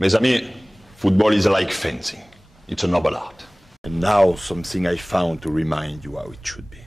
Mes amis, football is like fencing. It's a noble art. And now something I found to remind you how it should be.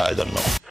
I don't know.